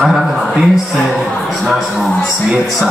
Sagradila pjesem se nazivom ono, Svijeca.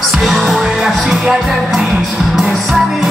Se mueve así allá en ti,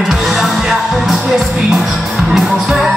Gdy nam brakło nie śpisz Nie możemy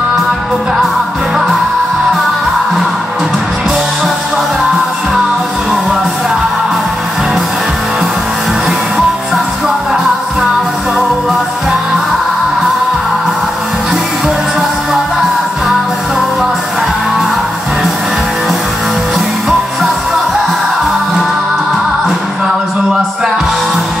my spouse.